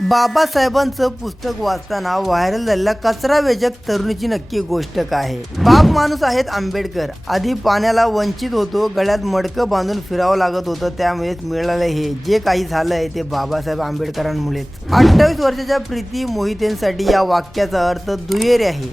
बाबासाहेबांचं पुस्तक वाचताना व्हायरल झालेला कचरा वेचक तरुणीची नक्की गोष्ट काय आहे? बाप माणूस आहेत आंबेडकर. आधी पाण्याला वंचित होतो गळ्यात मडकं बांधून फिरावं लागत होतं त्यामुळेच मिळालं हे. जे काही झालंय ते बाबासाहेब आंबेडकरांमुळेच. अठ्ठावीस वर्षाच्या प्रीती मोहितेंसाठी या वाक्याचा अर्थ दुहेरी आहे.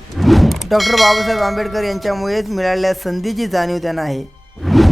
डॉक्टर बाबासाहेब आंबेडकर यांच्यामुळेच मिळालेल्या संधीची जाणीव त्यांना आहे.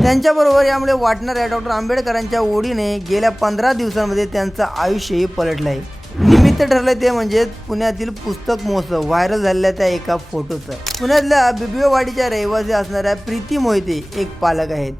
त्यांच्याबरोबर यामुळे वाटणाऱ्या डॉक्टर आंबेडकरांच्या ओढीने गेल्या पंधरा दिवसांमध्ये त्यांचं आयुष्यही पलटलं आहे निमित्त ठरलं ते म्हणजे पुण्यातील पुस्तक महोत्सव व्हायरल झालेल्या त्या एका फोटोचं. पुण्यातल्या बिबिओवाडीच्या रहिवासी असणाऱ्या प्रीती मोहिते एक पालक आहेत.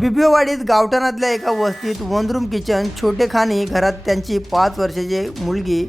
बिबिओवाडीत गावठाणातल्या एका वस्तीत वन रूम किचन छोटे खाणी घरात त्यांची पाच वर्षाची मुलगी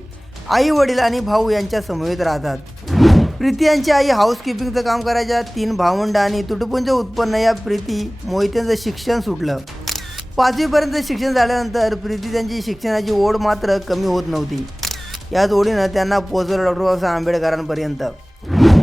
आई वडील आणि भाऊ यांच्या समवेत राहतात. प्रीती यांची आई हाऊसकीपिंगचं काम करायच्या तीन भावंड आणि तुटपुंज उत्पन्न या प्रीती मोहितेंचं शिक्षण सुटलं. पाचवीपर्यंत शिक्षण झाल्यानंतर प्रीती त्यांची शिक्षणाची ओढ मात्र कमी होत नव्हती. याच ओढीनं त्यांना पोचवलं डॉक्टर बाबासाहेब आंबेडकरांपर्यंत.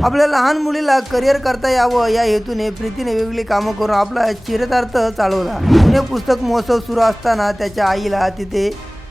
आपल्या लहान मुलीला करिअर करता यावं या हेतूने प्रीतीने वेगवेगळी कामं करून आपला चिरतार्थ चालवला. पुणे पुस्तक महोत्सव सुरू असताना त्याच्या आईला तिथे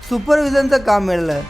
सुपरविजनचं काम मिळालं.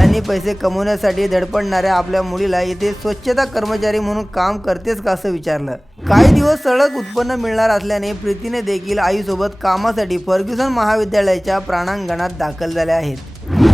त्यांनी पैसे कमवण्यासाठी धडपडणाऱ्या आपल्या मुलीला इथे स्वच्छता कर्मचारी म्हणून काम करतेस का असं विचारलं. काही दिवस सळक उत्पन्न मिळणार असल्याने प्रीतीने देखील आईसोबत कामासाठी फर्ग्युसन महाविद्यालयाच्या प्राणांगणात दाखल झाल्या आहेत.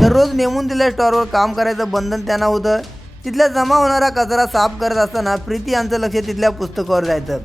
दररोज नेमून दिलेल्या स्टॉरवर काम करायचं बंधन त्यांना होतं. तिथल्या जमा होणारा कचरा साफ करत असताना प्रीती यांचं लक्ष तिथल्या पुस्तकावर जायचं.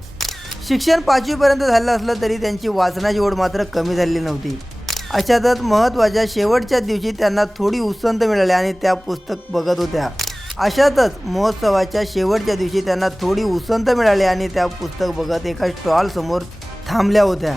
शिक्षण पाचवीपर्यंत झालं असलं तरी त्यांची वाचनाची ओढ मात्र कमी झालेली नव्हती. अशातच महत्त्वाच्या शेवटच्या दिवशी त्यांना थोडी उसंत मिळाली आणि त्या पुस्तक बघत होत्या. अशातच महोत्सवाच्या शेवटच्या दिवशी त्यांना थोडी उसंत मिळाली आणि त्या पुस्तक बघत एका स्टॉलसमोर थांबल्या होत्या.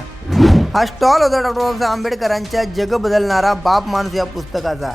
हा स्टॉल होता डॉक्टर बाबासाहेब आंबेडकरांच्या जग बदलणारा बाप माणूस या पुस्तकाचा.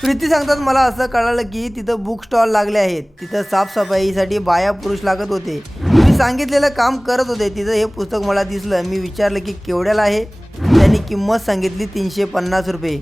प्रीती सांगतात मला असं कळालं की तिथं बुक स्टॉल लागले आहेत. तिथं साफसफाईसाठी बाया पुरुष लागत होते. मी सांगितलेलं काम करत होते. तिथं हे पुस्तक मला दिसलं. मी विचारलं की केवढ्याला आहे? त्यांनी किंमत सांगितली तीनशे पन्नास रुपये.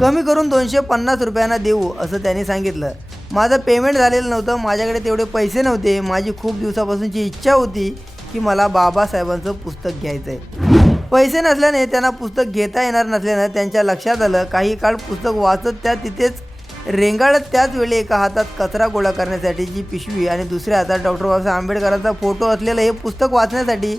कमी करून दोनशे पन्नास रुपयांना देऊ असं त्यांनी सांगितलं. माझं पेमेंट झालेलं नव्हतं. माझ्याकडे तेवढे पैसे नव्हते. माझी खूप दिवसापासूनची इच्छा होती की मला बाबासाहेबांचं पुस्तक घ्यायचं आहे पैसे नसल्याने त्यांना पुस्तक घेता येणार नसल्यानं त्यांच्या लक्षात आलं काही काळ पुस्तक वाचत त्या तिथेच रेंगाळत त्याच वेळी एका हातात कचरा गोळा करण्यासाठीची पिशवी आणि दुसऱ्या हातात डॉक्टर बाबासाहेब आंबेडकरांचा फोटो असलेलं हे पुस्तक वाचण्यासाठी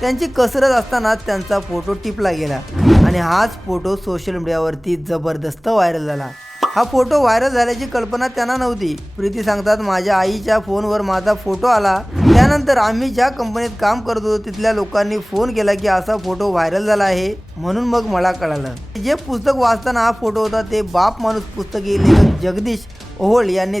त्यांची कसरत असतानाच त्यांचा फोटो टिपला गेला. आणि हाच फोटो सोशल मीडियावरती जबरदस्त व्हायरल झाला. हा फोटो व्हायरल झाल्याची कल्पना त्यांना नव्हती. प्रीती सांगतात माझ्या आईच्या फोनवर माझा फोटो आला. त्यानंतर आम्ही ज्या कंपनीत काम करत होतो तिथल्या लोकांनी फोन केला की असा फोटो व्हायरल झाला आहे. म्हणून मग मला कळालं. जे पुस्तक वाचताना हा फोटो होता ते बाप माणूस पुस्तकी लेखक जगदीश ओहोळ यांनी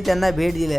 त्यांना भेट दिली.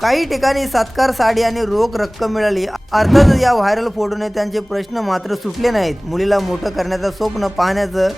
काही ठिकाणी सत्कार साडी आणि रोख रक्कम मिळाली. अर्थातच या व्हायरल फोटोने त्यांचे प्रश्न मात्र सुटले नाहीत. मुलीला मोठं करण्याचं स्वप्न पाहण्याचं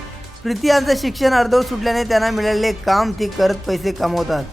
प्रीती यांचं शिक्षण अर्धवट सुटल्याने त्यांना मिळालेले काम ती करत पैसे कमवतात.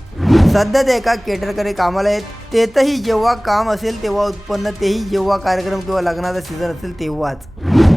सध्या ते एका केटरकडे कामाला आहेत. तेथही जेव्हा काम असेल तेव्हा उत्पन्न तेही जेव्हा कार्यक्रम किंवा लग्नाचा सीझन असेल तेव्हाच.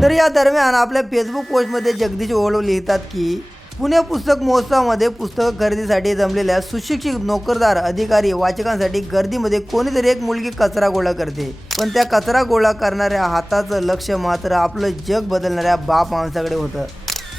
तर या दरम्यान आपल्या फेसबुक पोस्टमध्ये जगदीश ओळव लिहितात की पुणे पुस्तक महोत्सवामध्ये पुस्तकं खरेदीसाठी जमलेल्या सुशिक्षित नोकरदार अधिकारी वाचकांसाठी गर्दीमध्ये कोणीतरी एक मुलगी कचरा गोळा करते. पण त्या कचरा गोळा करणाऱ्या हाताचं लक्ष मात्र आपलं जग बदलणाऱ्या बाप माणसाकडे होतं.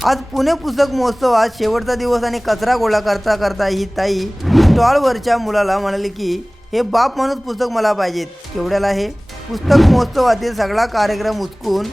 आज पुणे पुस्तक महोत्सवात शेवटचा दिवस आणि कचरा गोळा करता करता ही ताई स्टॉलवरच्या मुलाला म्हणाली की हे बाप माणूस पुस्तक मला पाहिजेत. केवढ्याला हे? पुस्तक महोत्सवातील सगळा कार्यक्रम उचकून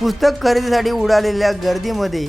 पुस्तक खरेदीसाठी उडालेल्या गर्दीमध्ये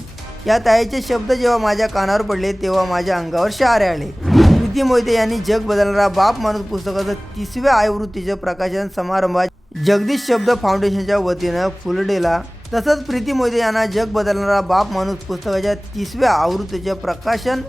या ताईचे शब्द जेव्हा माझ्या कानावर पडले तेव्हा माझ्या अंगावर शहारे आले. प्रीती मोहिते यांनी जग बदलणारा बाप माणूस पुस्तकाचं तिसव्या आवृत्तीचं प्रकाशन समारंभात जगदीश शब्द फाउंडेशनच्या वतीनं फुलडेला तसंच प्रीती मोदी यांना जग बदलणारा बाप माणूस पुस्तकाच्या तिसव्या आवृत्तीचे प्रकाशन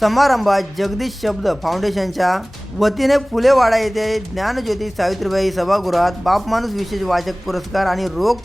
समारंभात जगदीश शब्द फाउंडेशनच्या वतीने फुलेवाडा येथे ज्ञानज्योती सावित्रीबाई सभागृहात बाप माणूस विशेष वाचक पुरस्कार आणि रोख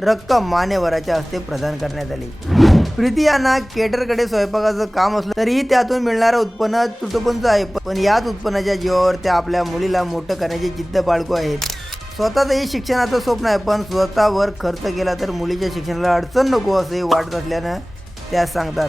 रक्कम मान्यवराच्या हस्ते प्रदान करण्यात आली. प्रीती यांना केटरकडे स्वयंपाकाचं काम असलं तरीही त्यातून मिळणारं उत्पन्न तुटपुंच आहे पण याच उत्पन्नाच्या जीवावर त्या आपल्या मुलीला मोठं करण्याची जिद्द बाळगू आहेत. स्वतःचंही शिक्षणाचं स्वप्न आहे पण स्वतःवर खर्च केला तर मुलीच्या शिक्षणाला अडचण नको असे वाटत असल्यानं त्या सांगतात.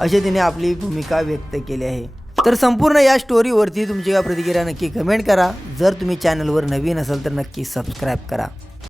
असे तिने आपली भूमिका व्यक्त केली आहे. तर संपूर्ण या स्टोरीवरती तुमची काय प्रतिक्रिया नक्की कमेंट करा. जर तुम्ही चॅनलवर नवीन असाल तर नक्की सबस्क्राईब करा.